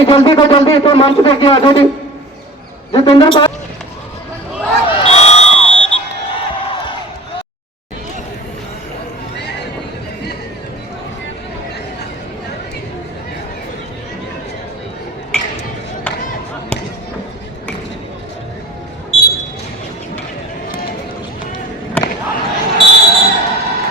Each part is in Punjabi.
ਹਾਂਜੀ ਜਲਦੀ ਤੋਂ ਜਲਦੀ ਇੱਥੇ ਮੰਚ ਤੇ ਅੱਗੇ ਆ ਜਾਓ ਜੀ। ਜਤਿੰਦਰ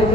ਅੱਜ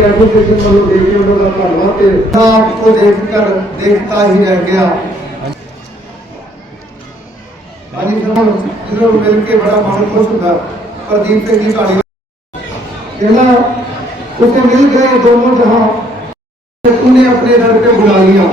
एसोसिएशन वालों देखिए देखकर देखता ही रह गया। मिल के बड़ा खुश प्रदीप कहना, उसे मिल गए दोनों तूने अपने दर पे बुला लिया।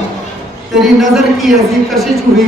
तेरी नज़र की ऐसी कशिश हुई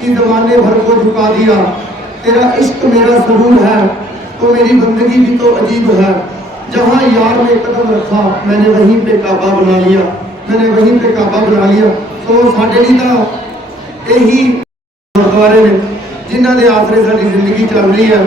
कि जमाने भर को झुका दिया। तेरा इश्क मेरा सबूत है तो मेरी बंदगी भी तो अजीब है। जहां यार ने कदम रखा मैंने वहीं पे काबा बना लिया मैंने वहीं पे काबा बना लिया तो ਸਾਡੇ ਲਈ ਤਾਂ ਇਹੀ ਗੁਰਦੁਆਰੇ ਨੇ ਜਿਨ੍ਹਾਂ ਦੇ ਆਸਰੇ ਸਾਡੀ ਜ਼ਿੰਦਗੀ ਚੱਲ ਰਹੀ ਹੈ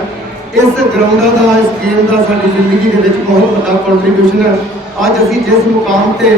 ਇਸ ਗਰਾਊਂਡਾਂ ਦਾ ਇਸ ਗੇਮ ਦਾ ਸਾਡੀ ਜ਼ਿੰਦਗੀ ਦੇ ਵਿੱਚ ਬਹੁਤ ਵੱਡਾ ਕੰਟਰੀਬਿਊਸ਼ਨ ਹੈ ਅੱਜ ਅਸੀਂ ਜਿਸ ਮੁਕਾਮ ਤੇ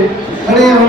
ਖੜੇ ਹਾਂ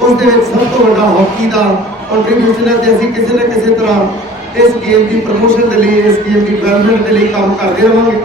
ਉਸ ਦੇ ਵਿੱਚ ਸਭ ਤੋਂ ਵੱਡਾ ਹਾਕੀ ਦਾ ਕੰਟਰੀਬਿਊਸ਼ਨ ਹੈ ਤੇ ਅਸੀਂ ਕਿਸੇ ਨਾ ਕਿਸੇ ਤਰ੍ਹਾਂ ਇਸ ਗੇਮ ਦੀ ਪ੍ਰਮੋਸ਼ਨ ਦੇ ਲਈ ਇਸ ਗੇਮ ਦੀ ਡਿਵੈਲਪਮੈਂਟ ਦੇ ਲਈ ਕੰਮ ਕਰਦੇ ਰਹਾਂਗੇ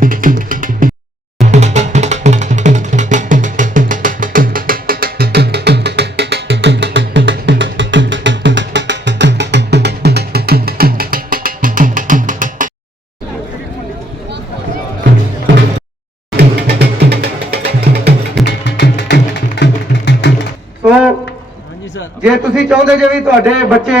ਜੇ ਤੁਸੀਂ ਚਾਹੁੰਦੇ ਜੇ ਵੀ ਤੁਹਾਡੇ ਬੱਚੇ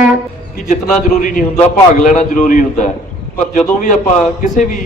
ਕਿ ਜਿੱਤਣਾ ਜ਼ਰੂਰੀ ਨਹੀਂ ਹੁੰਦਾ ਭਾਗ ਲੈਣਾ ਜ਼ਰੂਰੀ ਹੁੰਦਾ ਹੈ। ਪਰ ਜਦੋਂ ਵੀ ਆਪਾਂ ਕਿਸੇ ਵੀ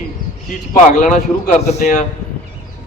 ਚੀਜ਼ 'ਚ ਭਾਗ ਲੈਣਾ ਸ਼ੁਰੂ ਕਰ ਦਿੰਦੇ ਆ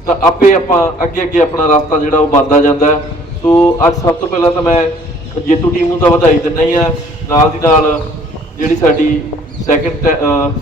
ਤਾਂ ਆਪੇ ਆਪਾਂ ਅੱਗੇ ਅੱਗੇ ਆਪਣਾ ਰਸਤਾ ਜਿਹੜਾ ਉਹ ਬਣਦਾ ਜਾਂਦਾ। ਸੋ ਅੱਜ ਸਭ ਤੋਂ ਪਹਿਲਾਂ ਤਾਂ ਮੈਂ ਜੇਤੂ ਟੀਮ ਨੂੰ ਤਾਂ ਵਧਾਈ ਦਿੰਦਾ ਹੀ ਆ ਨਾਲ ਦੀ ਨਾਲ ਜਿਹੜੀ ਸਾਡੀ ਸੈਕੰਡ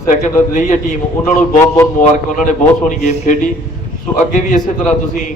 ਸੈਕੰਡ ਰਹੀ ਹੈ ਟੀਮ ਉਹਨਾਂ ਨੂੰ ਬਹੁਤ ਬਹੁਤ ਮੁਬਾਰਕ ਉਹਨਾਂ ਨੇ ਬਹੁਤ ਸੋਹਣੀ ਗੇਮ ਖੇਡੀ। ਸੋ ਅੱਗੇ ਵੀ ਇਸੇ ਤਰ੍ਹਾਂ ਤੁਸੀਂ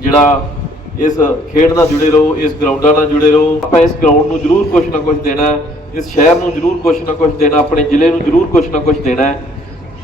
ਜਿਹੜਾ ਇਸ ਖੇਡ ਨਾਲ ਜੁੜੇ ਰਹੋ, ਇਸ ਗਰਾਊਂਡਾਂ ਨਾਲ ਜੁੜੇ ਰਹੋ। ਆਪਾਂ ਇਸ ਗਰਾਊਂਡ ਨੂੰ ਜ਼ਰੂਰ ਕੁਝ ਨਾ ਕੁਝ ਦੇਣਾ ਇਸ ਸ਼ਹਿਰ ਨੂੰ ਜ਼ਰੂਰ ਕੁਝ ਨਾ ਕੁਝ ਦੇਣਾ, ਆਪਣੇ ਜ਼ਿਲ੍ਹੇ ਨੂੰ ਜ਼ਰੂਰ ਕੁਝ ਨਾ ਕੁਝ ਦੇਣਾ ਹੈ।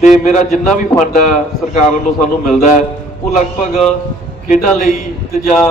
ਤੇ ਮੇਰਾ ਜਿੰਨਾ ਵੀ ਫੰਡ ਹੈ, ਸਰਕਾਰ ਵੱਲੋਂ ਸਾਨੂੰ ਮਿਲਦਾ ਉਹ ਲਗਭਗ ਖੇਡਾਂ ਲਈ ਤੇ ਜਾਂ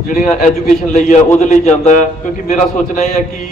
ਜਿਹੜੀਆਂ ਐਜੂਕੇਸ਼ਨ ਲਈ ਆ ਉਹਦੇ ਲਈ ਜਾਂਦਾ ਕਿਉਂਕਿ ਮੇਰਾ ਸੋਚਣਾ ਇਹ ਹੈ ਕਿ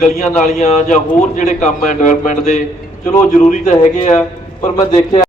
ਗਲੀਆਂ ਨਾਲੀਆਂ ਜਾਂ ਹੋਰ ਜਿਹੜੇ ਕੰਮ ਹੈ ਡਿਵੈਲਪਮੈਂਟ ਦੇ, ਚਲੋ ਜ਼ਰੂਰੀ ਤਾਂ ਹੈਗੇ ਆ, ਪਰ ਮੈਂ ਦੇਖਿਆ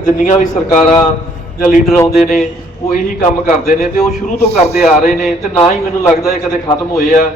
ਜਿੰਨੀਆਂ ਵੀ ਸਰਕਾਰਾਂ ਜਾਂ ਲੀਡਰ ਆਉਂਦੇ ਨੇ ਉਹ ਇਹੀ ਕੰਮ ਕਰਦੇ ਨੇ ਤੇ ਉਹ ਸ਼ੁਰੂ ਤੋਂ ਕਰਦੇ ਆ ਰਹੇ ਨੇ ਤੇ ਨਾ ਹੀ ਮੈਨੂੰ ਲੱਗਦਾ ਇਹ ਕਦੇ ਖਤਮ ਹੋਏ ਆ।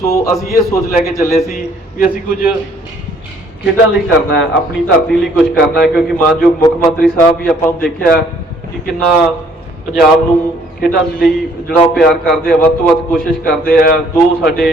ਸੋ ਅਸੀਂ ਇਹ ਸੋਚ ਲੈ ਕੇ ਚੱਲੇ ਸੀ ਵੀ ਅਸੀਂ ਕੁਝ ਖੇਡਾਂ ਲਈ ਕਰਨਾ ਹੈ, ਆਪਣੀ ਧਰਤੀ ਲਈ ਕੁਝ ਕਰਨਾ ਹੈ, ਕਿਉਂਕਿ ਮਾਨਯੋਗ ਮੁੱਖ ਮੰਤਰੀ ਸਾਹਿਬ ਵੀ ਆਪਾਂ ਨੂੰ ਦੇਖਿਆ ਕਿ ਕਿੰਨਾ ਪੰਜਾਬ ਨੂੰ ਖੇਡਾਂ ਲਈ ਜਿਹੜਾ ਉਹ ਪਿਆਰ ਕਰਦੇ ਆ, ਵੱਧ ਤੋਂ ਵੱਧ ਕੋਸ਼ਿਸ਼ ਕਰਦੇ ਆ। ਦੋ ਸਾਡੇ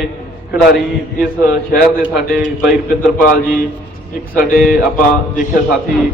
ਖਿਡਾਰੀ ਇਸ ਸ਼ਹਿਰ ਦੇ ਸਾਡੇ ਬਾਈ ਰੁਪਿੰਦਰਪਾਲ ਜੀ, ਇੱਕ ਸਾਡੇ ਆਪਾਂ ਦੇਖਿਆ ਸਾਥੀ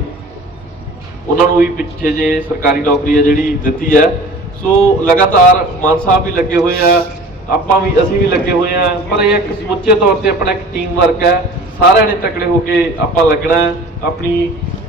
ਉਹਨਾਂ ਨੂੰ ਵੀ ਪਿੱਛੇ ਜੇ ਸਰਕਾਰੀ ਨੌਕਰੀ ਹੈ ਜਿਹੜੀ ਦਿੱਤੀ ਹੈ ਸੋ ਲਗਾਤਾਰ ਮਾਨ ਸਾਹਿਬ ਵੀ ਲੱਗੇ ਹੋਏ ਆ ਆਪਾਂ ਵੀ ਅਸੀਂ ਵੀ ਲੱਗੇ ਹੋਏ ਆ ਪਰ ਇਹ ਇੱਕ ਸਮੁੱਚੇ ਤੌਰ ਤੇ ਆਪਣਾ ਇੱਕ ਟੀਮ ਵਰਕ ਹੈ ਸਾਰਿਆਂ ਨੇ ਤਕੜੇ ਹੋ ਕੇ ਆਪਾਂ ਲੱਗਣਾ ਹੈ। ਆਪਣੀ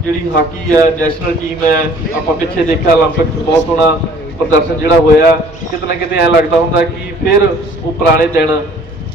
ਜਿਹੜੀ ਹਾਕੀ ਹੈ ਨੈਸ਼ਨਲ ਟੀਮ ਹੈ ਆਪਾਂ ਪਿੱਛੇ ਦੇਖਿਆ 올림픽 'ਚ ਬਹੁਤ ਸੋਹਣਾ ਪ੍ਰਦਰਸ਼ਨ ਜਿਹੜਾ ਹੋਇਆ ਕਿਤੇ ਨਾ ਕਿਤੇ ਐ ਲੱਗਦਾ ਹੁੰਦਾ ਕਿ ਫਿਰ ਉਹ ਪੁਰਾਣੇ ਦਿਨ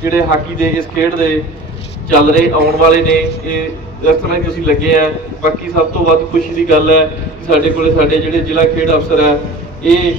ਜਿਹੜੇ ਹਾਕੀ ਦੇ ਇਸ ਖੇਡ ਦੇ ਚੱਲ ਰਹੇ ਆਉਣ ਵਾਲੇ ਨੇ ਇਹ ਇਸ ਤਰ੍ਹਾਂ ਕਿ ਅਸੀਂ ਲੱਗੇ ਆ, ਬਾਕੀ ਸਭ ਤੋਂ ਵੱਧ ਖੁਸ਼ੀ ਦੀ ਗੱਲ ਹੈ ਕਿ ਸਾਡੇ ਕੋਲੇ ਸਾਡੇ ਜਿਹੜੇ ਜ਼ਿਲ੍ਹਾ ਖੇਡ ਅਫਸਰ ਹੈ, ਇਹ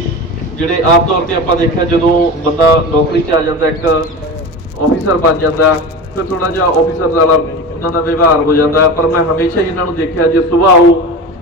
ਜਿਹੜੇ ਆਮ ਤੌਰ ਤੇ ਆਪਾਂ ਦੇਖਿਆ ਜਦੋਂ ਬੰਦਾ ਨੌਕਰੀ 'ਚ ਆ ਜਾਂਦਾ, ਇੱਕ ਆਫੀਸਰ ਬਣ ਜਾਂਦਾ, ਫਿਰ ਥੋੜਾ ਜਿਹਾ ਆਫੀਸਰ ਵਾਲਾ ਉਹਨਾਂ ਦਾ ਵਿਵਹਾਰ ਹੋ ਜਾਂਦਾ, ਪਰ ਮੈਂ ਹਮੇਸ਼ਾ ਹੀ ਇਹਨਾਂ ਨੂੰ ਦੇਖਿਆ ਜੇ ਸਵੇਰ ਆਓ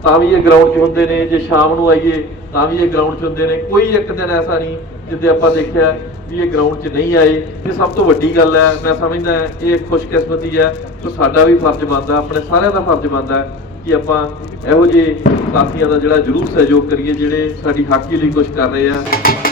ਤਾਂ ਵੀ ਇਹ ਗਰਾਊਂਡ 'ਚ ਹੁੰਦੇ ਨੇ, ਜੇ ਸ਼ਾਮ ਨੂੰ ਆਈਏ, ਤਾਂ ਵੀ ਇਹ ਗਰਾਊਂਡ 'ਚ ਹੁੰਦੇ ਨੇ, ਕੋਈ ਇੱਕ ਦਿਨ ਐਸਾ ਨਹੀਂ ਜਿੱਦੇ ਆਪਾਂ ਦੇਖਿਆ ਵੀ ਇਹ ਗਰਾਊਂਡ 'ਚ ਨਹੀਂ ਆਏ ਇਹ ਸਭ ਤੋਂ ਵੱਡੀ ਗੱਲ ਹੈ ਮੈਂ ਸਮਝਦਾ ਇਹ ਖੁਸ਼ਕਿਸਮਤੀ ਹੈ ਤੇ ਸਾਡਾ ਵੀ ਫਰਜ਼ ਬਣਦਾ ਆਪਣੇ ਸਾਰਿਆਂ ਦਾ ਫਰਜ਼ ਬਣਦਾ ਕਿ ਆਪਾਂ ਇਹੋ ਜਿਹੇ ਸਾਥੀਆਂ ਦਾ ਜਿਹੜਾ ਜ਼ਰੂਰ ਸਹਿਯੋਗ ਕਰੀਏ ਜਿਹੜੇ ਸਾਡੀ ਹਾਕੀ ਲਈ ਕੁਝ ਕਰ ਰਹੇ ਆ।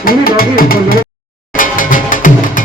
ਨਹੀਂ ਬਾਕੀ ਬੋਲੋ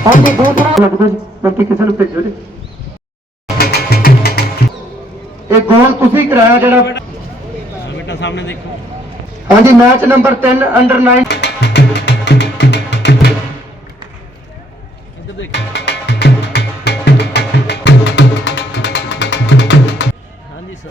ਹਾਂਜੀ ਦੋ ਤਰ੍ਹਾਂ ਲੱਗਦਾ ਜੀ ਬਾਕੀ ਕਿਸੇ ਨੂੰ ਭੇਜੋ ਜੀ। ਇਹ ਗੋਲ ਤੁਸੀਂ ਕਰਾਇਆ ਜਿਹੜਾ ਬੇਟਾ ਸਾਹਮਣੇ ਦੇਖੋ। ਹਾਂਜੀ ਮੈਚ ਨੰਬਰ 3 ਅੰਡਰ 9 ਇੱਧਰ ਹਾਂਜੀ, ਸਰ।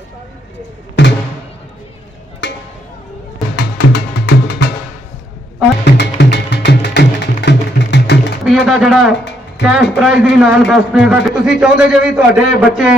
ਰੁਪਏ ਦਾ ਜਿਹੜਾ ਕੈਸ਼ ਪ੍ਰਾਈਜ਼ ਵੀ ਨਾਲ ਬੈਸਟ ਪਲੇਅਰ ਦਾ ਤੁਸੀਂ ਚਾਹੁੰਦੇ ਜੇ ਵੀ ਤੁਹਾਡੇ ਬੱਚੇ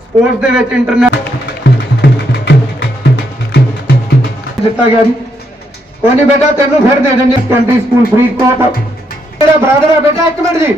ਸਪੋਰਟਸ ਦੇ ਵਿੱਚ ਇੰਟਰਨੈਟ ਦਿੱਤਾ ਗਿਆ ਜੀ। ਕੋਈ ਨਹੀਂ ਬੇਟਾ, ਤੈਨੂੰ ਫਿਰ ਦੇ ਦੇਣਗੇ ਸੈਕੰਡਰੀ ਸਕੂਲ ਫਰੀਦਕੋਟ। ਮੇਰਾ ਬ੍ਰਦਰ ਹੈ ਬੇਟਾ ਇੱਕ ਮਿੰਟ ਜੀ।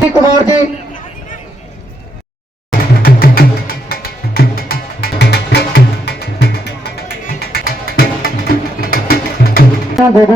ਜੀ ਕੁਮਾਰ ਜੀ। ਹਾਂ ਦੇ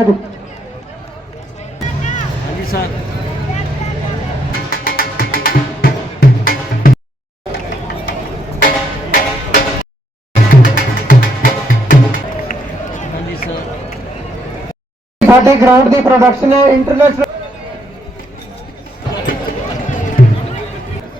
ਸਾਡੇ ਗਰਾਊਂਡ ਦੀ ਪ੍ਰੋਡਕਸ਼ਨ ਹੈ ਇੰਟਰਨੈਸ਼ਨਲ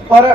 ਪਰ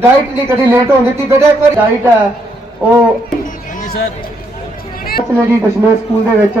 ਡਾਈਟ ਨਹੀਂ ਕਦੀ ਲੇਟ ਹੋਣ ਦਿੱਤੀ। ਬੇਟਾ ਇੱਕ ਵਾਰੀ ਡਾਈਟ ਹੈ ਉਹ ਹਾਂਜੀ ਸਰ ਜੀ ਦਸ਼ਮੇਸ਼ ਸਕੂਲ ਦੇ ਵਿੱਚ।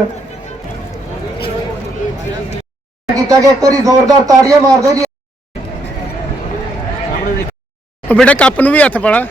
ਕੀਤਾ ਕਿ ਇੱਕ ਵਾਰੀ ਜ਼ੋਰਦਾਰ ਤਾੜੀਆਂ ਮਾਰ ਦਿਓ ਜੀ ਉਹ ਬੇਟਾ ਕੱਪ ਨੂੰ ਵੀ ਹੱਥ ਪਾਲਾ।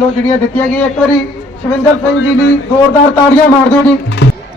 ਲੋ ਜਿਹੜੀਆਂ ਦਿੱਤੀਆਂ ਗਈਆਂ ਇੱਕ ਵਾਰੀ ਸ਼ਵਿੰਦਰ ਸਿੰਘ ਜੀ ਦੀ ਜ਼ੋਰਦਾਰ ਤਾੜੀਆਂ ਮਾਰ ਦਿਓ ਜੀ।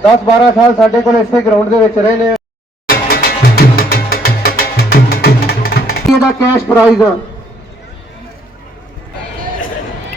10 12 ਸਾਲ ਸਾਡੇ ਕੋਲ ਇਸੇ ਗਰਾਊਂਡ ਦੇ ਵਿੱਚ ਰਹੇ ਨੇ। ਇਹਦਾ ਕੈਸ਼ ਪ੍ਰਾਈਜ਼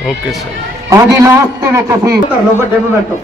ਓਕੇ ਸਰ ਹਾਂਜੀ ਲਾਸਟ ਦੇ ਵਿੱਚ ਅਸੀਂ ਕਰ ਲਓ ਵੱਡੇ ਮੋਮੈਂਟੋ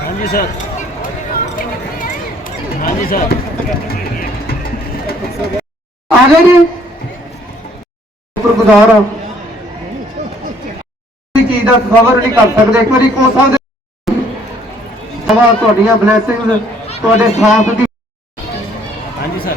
ਹਾਂਜੀ ਸਰ ਹਾਂਜੀ ਸਰ ਆ ਗਏ ਜੀ। ਉੱਪਰ ਗੁਜ਼ਾਰ ਆ ਦਾ ਸਬਰ ਨਹੀਂ ਕਰ ਸਕਦੇ। ਇੱਕ ਵਾਰੀ ਕੋ ਦੇ ਸਵਾ ਤੁਹਾਡੀਆਂ ਬਲੇਸਿੰਗਸ ਤੁਹਾਡੇ ਸਾਥ ਦੀ। ਹਾਂਜੀ ਸਰ।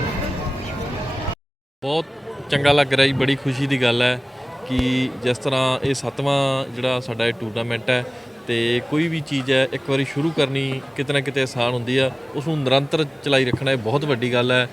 ਬਹੁਤ ਚੰਗਾ ਲੱਗ ਰਿਹਾ ਜੀ, ਬੜੀ ਖੁਸ਼ੀ ਦੀ ਗੱਲ ਹੈ ਕਿ ਜਿਸ ਤਰ੍ਹਾਂ ਇਹ ਸੱਤਵਾਂ ਜਿਹੜਾ ਸਾਡਾ ਇਹ ਟੂਰਨਾਮੈਂਟ ਹੈ ਤੇ ਕੋਈ ਵੀ ਚੀਜ਼ ਹੈ, ਇੱਕ ਵਾਰੀ ਸ਼ੁਰੂ ਕਰਨੀ ਕਿਤੇ ਨਾ ਕਿਤੇ ਆਸਾਨ ਹੁੰਦੀ ਆ। ਉਸ ਨੂੰ ਨਿਰੰਤਰ ਚਲਾਈ ਰੱਖਣਾ ਇਹ ਬਹੁਤ ਵੱਡੀ ਗੱਲ ਹੈ।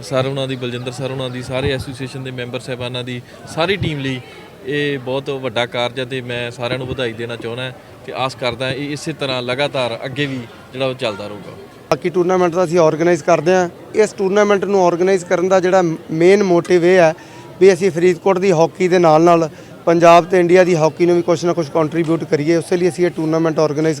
ਸਰ ਉਹਨਾਂ ਦੀ, ਬਲਜਿੰਦਰ ਸਰ ਉਹਨਾਂ ਦੀ, ਸਾਰੇ ਐਸੋਸੀਏਸ਼ਨ ਦੇ ਮੈਂਬਰ ਸਾਹਿਬਾਨਾਂ ਦੀ, ਸਾਰੀ ਟੀਮ ਲਈ ਇਹ ਬਹੁਤ ਵੱਡਾ ਕਾਰਜ ਹੈ ਤੇ ਮੈਂ ਸਾਰਿਆਂ ਨੂੰ ਵਧਾਈ ਦੇਣਾ ਚਾਹੁੰਦਾ ਕਿ ਆਸ ਕਰਦਾ ਇਹ ਇਸੇ ਤਰ੍ਹਾਂ ਲਗਾਤਾਰ ਅੱਗੇ ਵੀ ਜਿਹੜਾ ਉਹ ਚੱਲਦਾ ਰਹੂਗਾ। ਬਾਕੀ ਟੂਰਨਾਮੈਂਟ ਦਾ ਅਸੀਂ ਆਰਗੇਨਾਈਜ਼ ਕਰਦੇ ਹਾਂ। ਇਸ ਟੂਰਨਾਮੈਂਟ ਨੂੰ ਆਰਗੇਨਾਈਜ਼ ਕਰਨ ਦਾ ਜਿਹੜਾ ਮੇਨ ਮੋਟਿਵ ਇਹ ਹੈ ਵੀ ਅਸੀਂ ਫਰੀਦਕੋਟ ਦੀ ਹਾਕੀ ਦੇ ਨਾਲ ਨਾਲ ਪੰਜਾਬ ਤੇ ਇੰਡੀਆ ਦੀ ਹਾਕੀ ਨੂੰ ਵੀ ਕੁਝ ਨਾ ਕੁਝ ਕੰਟਰੀਬਿਊਟ ਕਰੀਏ, ਉਸੇ ਲਈ ਅਸੀਂ ਇਹ ਟੂਰਨਾਮੈਂਟ ਆਰਗੇਨਾਈਜ਼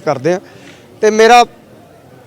ਕਰਦੇ ਹਾਂ। ਤੇ ਮੇਰਾ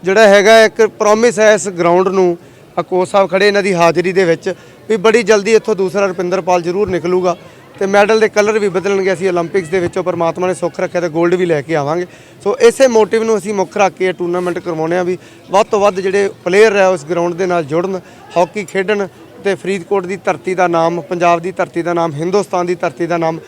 ਜਿਹੜਾ ਹੈਗਾ ਇੱਕ ਪ੍ਰੋਮਿਸ ਹੈ ਇਸ ਗਰਾਊਂਡ ਨੂੰ ਅਕੋਸ ਸਾਹਿਬ ਖੜੇ ਇਹਨਾਂ ਦੀ ਹਾਜ਼ਰੀ ਦੇ ਵਿੱਚ, ਵੀ ਬੜੀ ਜਲਦੀ ਇੱਥੋਂ ਦੂਸਰਾ ਰੁਪਿੰਦਰਪਾਲ ਜ਼ਰੂਰ ਨਿਕਲੂਗਾ। ਤੇ ਮੈਡਲ ਦੇ ਕਲਰ ਵੀ ਬਦਲਣਗੇ ਅਸੀਂ 올림픽ਸ ਦੇ ਵਿੱਚੋਂ, ਪਰਮਾਤਮਾ ਨੇ ਸੁੱਖ ਰੱਖਿਆ ਤੇ 골ਡ ਵੀ ਲੈ ਕੇ ਆਵਾਂਗੇ। ਸੋ ਇਸੇ ਮੋਟਿਵ ਨੂੰ ਅਸੀਂ ਮੁੱਖ ਰੱਖ ਕੇ ਇਹ ਟੂਰਨਾਮੈਂਟ ਕਰਵਾਉਣੇ ਆ ਵੀ ਵੱਧ ਤੋਂ ਵੱਧ ਜਿਹੜੇ ਪਲੇਅਰ ਆ ਉਸ ਗਰਾਊਂਡ ਦੇ ਨਾਲ ਜੁੜਨ ਹਾਕੀ ਖੇਡਣ ਤੇ ਫਰੀਦਕੋਟ ਦੀ ਧਰਤੀ ਦਾ ਨਾਮ, ਪੰਜਾਬ ਦੀ ਧਰਤੀ ਦਾ ਨਾਮ, ਹਿੰਦੁਸਤਾਨ ਦੀ ਧਰਤੀ ਦਾ ਨਾਮ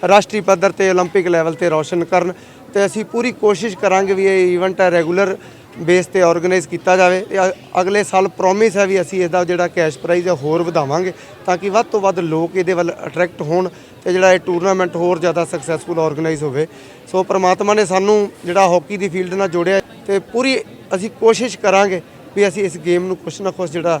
ਰਾਸ਼ਟਰੀ ਪੱਧਰ ਤੇ 올림픽 ਲੈਵਲ ਤੇ ਰੌਸ਼ਨ ਕਰਨ। ਤੇ ਅਸੀਂ ਪੂਰੀ ਕੋਸ਼ਿਸ਼ ਕਰਾਂਗੇ ਵੀ ਇਹ ਇਵੈਂਟ ਹੈ ਰੈਗੂਲਰ ਬੇਸ ਤੇ ਆਰਗੇਨਾਈਜ਼ ਕੀਤਾ ਜਾਵੇ ਤੇ ਅ- ਅਗਲੇ ਸਾਲ ਪ੍ਰੋਮਿਸ ਹੈ ਵੀ ਅਸੀਂ ਇਹਦਾ ਜਿਹੜਾ ਕੈਸ਼ ਪ੍ਰਾਈਜ਼ ਹੈ ਹੋਰ ਵਧਾਵਾਂਗੇ ਤਾਂ ਕਿ ਵੱਧ ਤੋਂ ਵੱਧ ਲੋਕ ਇਹਦੇ ਵੱਲ ਅਟਰੈਕਟ ਹੋਣ ਤੇ ਜਿਹੜਾ ਇਹ ਟੂਰਨਾਮੈਂਟ ਹੋਰ ਜ਼ਿਆਦਾ ਸਕਸੈਸਫੁਲ ਆਰਗੇਨਾਈਜ਼ ਹੋਵੇ। ਸੋ ਪ੍ਰਮਾਤਮਾ ਨੇ ਸਾਨੂੰ ਜਿਹੜਾ ਹਾਕੀ ਦੀ ਫੀਲਡ ਨਾਲ ਜੋੜਿਆ ਤੇ ਪੂਰੀ ਅਸੀਂ ਕੋਸ਼ਿਸ਼ ਕਰਾਂਗੇ ਵੀ ਅਸੀਂ ਇਸ ਗੇਮ ਨੂੰ ਕੁਛ ਨਾ ਕੁਛ ਜਿਹੜਾ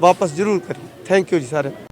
ਵਾਪਸ ਜ਼ਰੂਰ ਕਰੀਏ। ਥੈਂਕ ਯੂ ਜੀ ਸਾਰਿਆਂ ਨੂੰ।